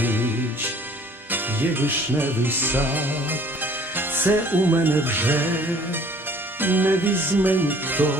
ніч, є вишневий сад, це у мене вже не візьме ніхто,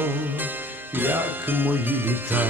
як мої літа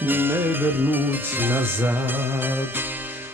не вернуть назад,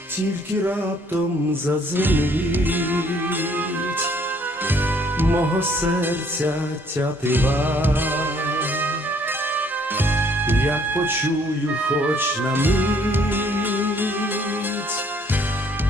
тільки раптом задзвенить мого серця тятива, як почую хоч на мить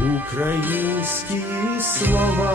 українські слова,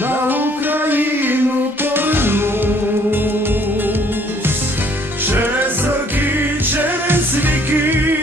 на Україну повернусь. Через роки, через віки,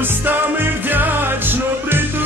устами вдячно притулюсь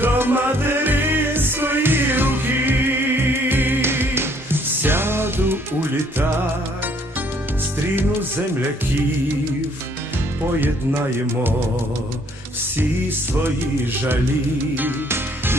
до материнської руки, сяду у літак, земляків, поєднаємо всі свої жалі.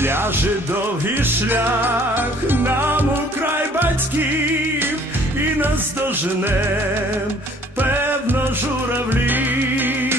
Ляже довгий шлях нам у край батьків. І нас доженем, певно, журавлі,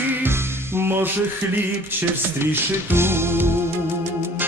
може, хліб черствіший тут,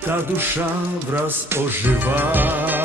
та душа враз ожива,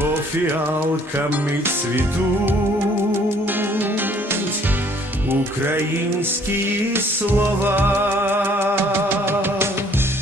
бо фіалками цвітуть українські слова.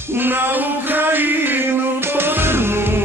На Україну повернусь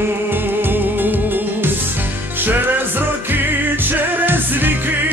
через роки, через віки,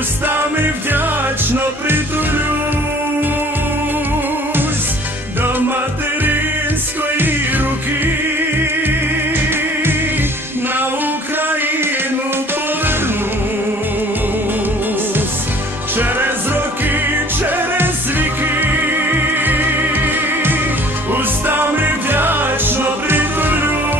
устами вдячно притулюсь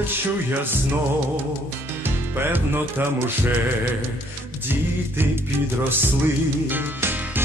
полечу я знов, певно, там уже діти підросли,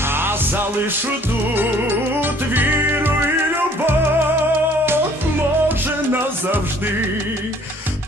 а залишу тут віру і любов, може, назавжди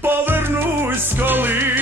повернусь колись.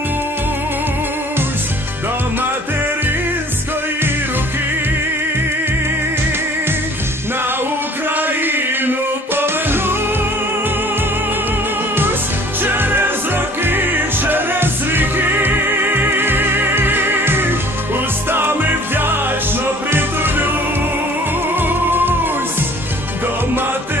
Alma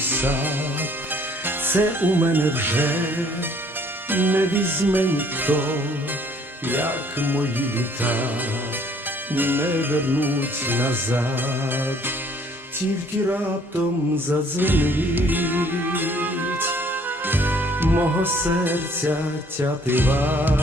сад, це у мене вже не візьме ніхто, як мої літа не вернуть назад, тільки раптом задзвенить мого серця тятива,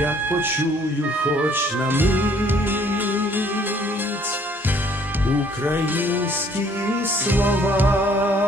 як почую хоч на мить українські слова,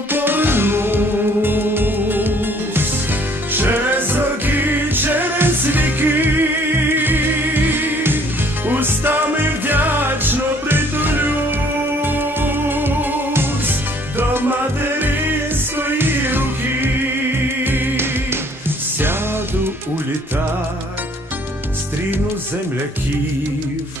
земляків,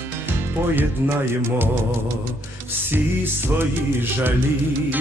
поєднаємо всі свої жалі.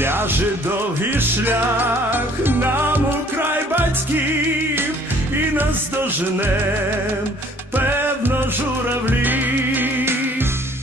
Ляже довгий шлях нам у край батьків. І нас доженем, певно, журавлі,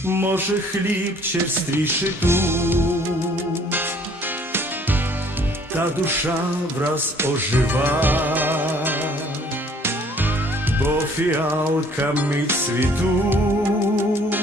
може хліб черстріший тут, та душа враз ожива, бо фіалками цвітуть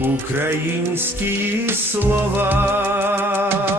українські слова.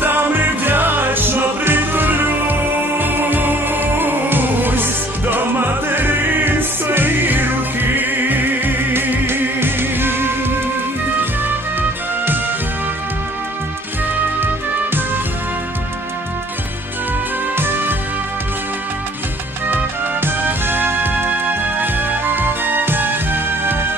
Устами вдячно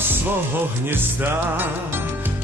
Свого гнізда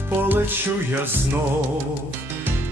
полечу я знов,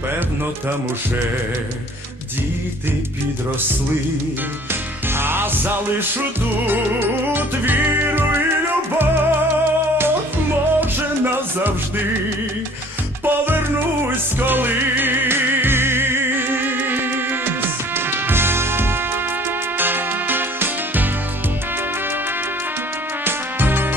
певно, там уже діти підросли, а залишу тут віру і любов, може, назавжди повернусь колись.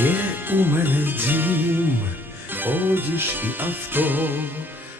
Є у мене дім, одіж і авто,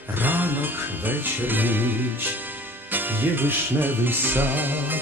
ранок вечір ніч, є вишневий сад,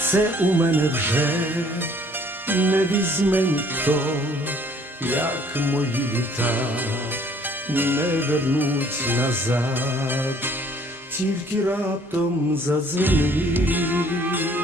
це у мене вже. Не візьме ніхто, як мої літа не вернуть назад, тільки раптом задзвонить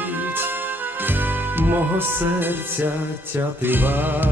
мого серця тятива,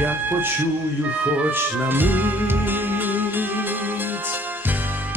як почую хоч на мить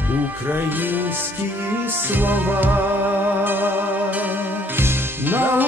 українські слова, на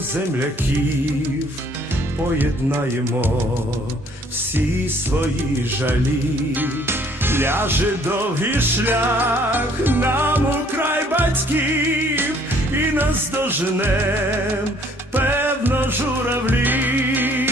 земляків, поєднаємо всі свої жалі. Ляже довгий шлях нам у край батьків. І нас доженем, певно, журавлі,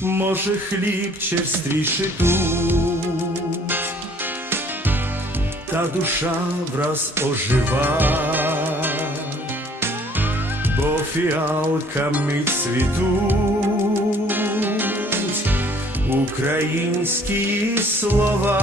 може хліб черствіший тут, та душа враз ожива, бо фіалками цвітуть українські слова.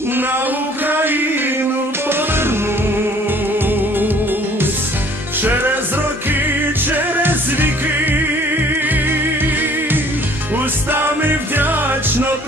На Україну повернусь через роки, через віки, устами вдячно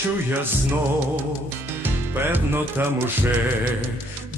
полечу я знов, певно, там уже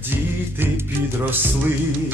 діти підросли,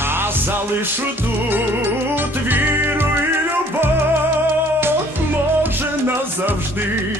а залишу тут віру і любов, може, назавжди